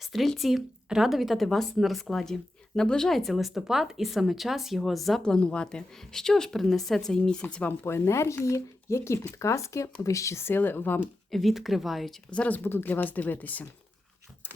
Стрільці, рада вітати вас на розкладі. Наближається листопад і саме час його запланувати. Що ж принесе цей місяць вам по енергії, які підказки вищі сили вам відкривають? Зараз буду для вас дивитися.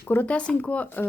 Коротесенько е,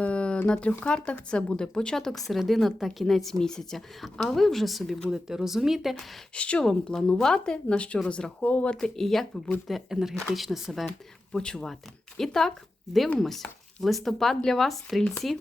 на трьох картах це буде початок, середина та кінець місяця. А ви вже собі будете розуміти, що вам планувати, на що розраховувати і як ви будете енергетично себе почувати. І так, дивимось. Листопад для вас, стрільці.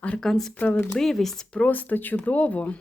Аркан справедливість просто чудово.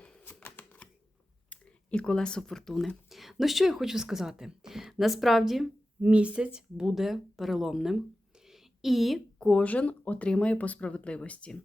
І колесо фортуни. Ну, що я хочу сказати? Насправді, місяць буде переломним, і кожен отримає по справедливості.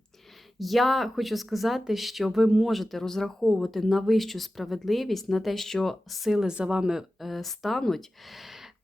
Я хочу сказати, що ви можете розраховувати на вищу справедливість, на те, що сили за вами е, стануть.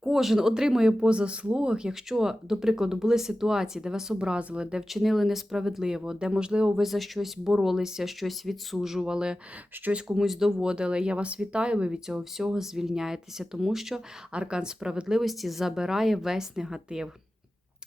Кожен отримує по заслугах, якщо, до прикладу, були ситуації, де вас образили, де вчинили несправедливо, де, можливо, ви за щось боролися, щось відсужували, щось комусь доводили. Я вас вітаю, ви від цього всього звільняєтеся, тому що аркан справедливості забирає весь негатив.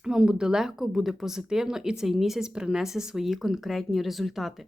Вам буде легко, буде позитивно, і цей місяць принесе свої конкретні результати.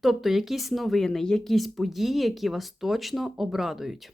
Тобто якісь новини, якісь події, які вас точно обрадують.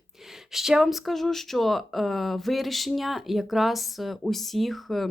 Ще вам скажу, що е, вирішення якраз е, усіх е,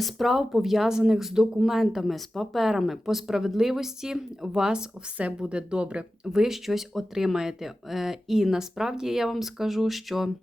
справ, пов'язаних з документами, з паперами по справедливості, у вас все буде добре. Ви щось отримаєте. Е, і насправді я вам скажу, що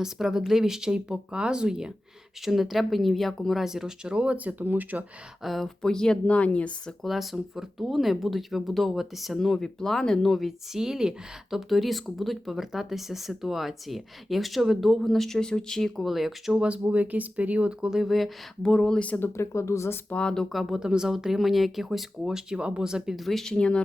е, справедливість ще й показує. Що не треба ні в якому разі розчаровуватися, тому що е, в поєднанні з колесом фортуни будуть вибудовуватися нові плани, нові цілі, тобто різко будуть повертатися ситуації. Якщо ви довго на щось очікували, якщо у вас був якийсь період, коли ви боролися, до прикладу, за спадок, або там за отримання якихось коштів, або за підвищення на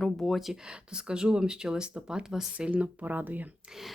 роботі, то скажу вам, що листопад вас сильно порадує.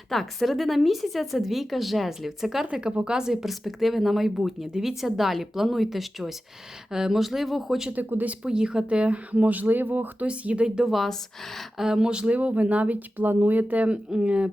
Так, середина місяця це двійка жезлів. Це карта, яка показує перспективи на майбутнє. Дивіться далі, плануйте щось. Е, Можливо, хочете кудись поїхати, можливо, хтось їде до вас, Е, можливо, ви навіть плануєте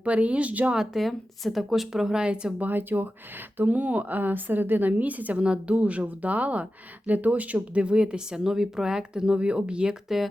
переїжджати. Це також програється в багатьох. Тому е, середина місяця вона дуже вдала для того, щоб дивитися нові проекти, нові об'єкти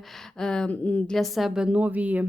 для себе, нові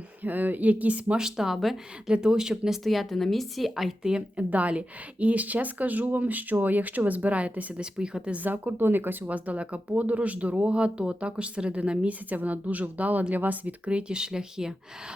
якісь масштаби для того, щоб не стояти на місці, а йти далі. І ще скажу вам, що якщо ви збираєтеся десь поїхати за кордон, якась у вас далека подорож, дорога, то також середина місяця вона дуже вдала для вас відкриті шляхи.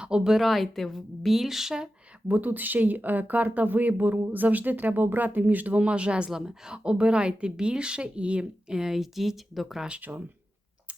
Обирайте більше. Бо тут ще й е, карта вибору. Завжди треба обрати між двома жезлами. Обирайте більше і е, йдіть до кращого.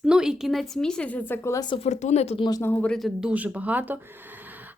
Ну і кінець місяця це колесо фортуни. Тут можна говорити дуже багато.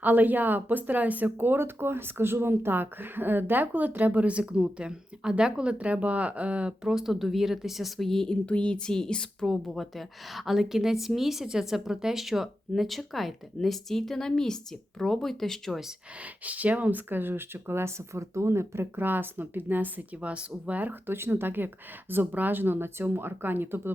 Але я постараюся коротко, скажу вам так: е, деколи треба ризикнути, а деколи треба е, просто довіритися своїй інтуїції і спробувати. Але кінець місяця це про те, що не чекайте, не стійте на місці, пробуйте щось. Ще вам скажу, що колесо фортуни прекрасно піднесуть вас уверх, точно так, як зображено на цьому аркані. Тобто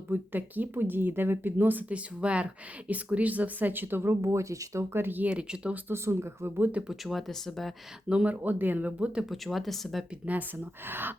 будуть такі події, де ви підноситесь вверх, і, скоріш за все, чи то в роботі, чи то в кар'єрі, чи то в стосунках, ви будете почувати себе номер один, ви будете почувати себе піднесено.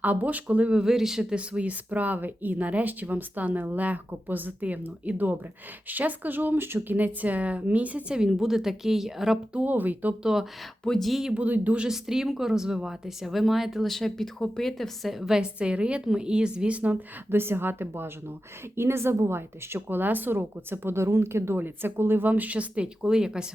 Або ж коли ви вирішите свої справи і нарешті вам стане легко, позитивно і добре. Ще скажу вам, що кінець е, місяця він буде такий раптовий, тобто події будуть дуже стрімко розвиватися. Ви маєте лише підхопити все, весь цей ритм і, звісно, досягати бажаного. І не забувайте, що колесо року це подарунки долі, це коли вам щастить, коли якась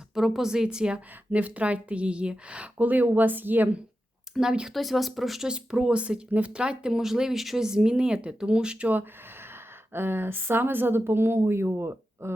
пропозиція, не втратьте її, коли у вас є. Навіть хтось вас про щось просить, не втратьте можливість щось змінити, тому що е, саме за допомогою е,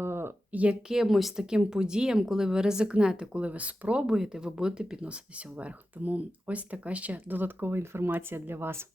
якимось таким подіям, коли ви ризикнете, коли ви спробуєте, ви будете підноситися вверх. Тому ось така ще додаткова інформація для вас.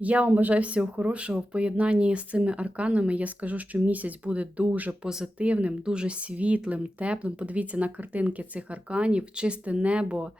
Я вам бажаю всього хорошого. В поєднанні з цими арканами я скажу, що місяць буде дуже позитивним, дуже світлим, теплим. Подивіться на картинки цих арканів, чисте небо.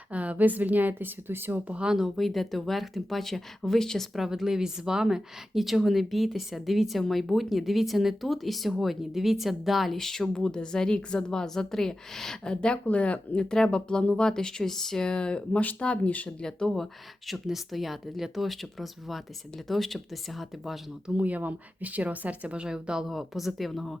Е, Ви звільняєтесь від усього поганого, ви йдете вверх, тим паче вища справедливість з вами. Нічого не бійтеся, дивіться в майбутнє, дивіться не тут і сьогодні, дивіться далі, що буде за рік, за два, за три. Е, Деколи треба планувати щось е, масштабніше для того, щоб не стояти, для того, щоб розвиватися. Тренуватися для того, щоб досягати бажаного. Тому я вам від щирого серця бажаю вдалого позитивного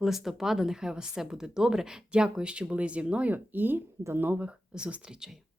листопада. Нехай у вас все буде добре. Дякую, що були зі мною, і до нових зустрічей.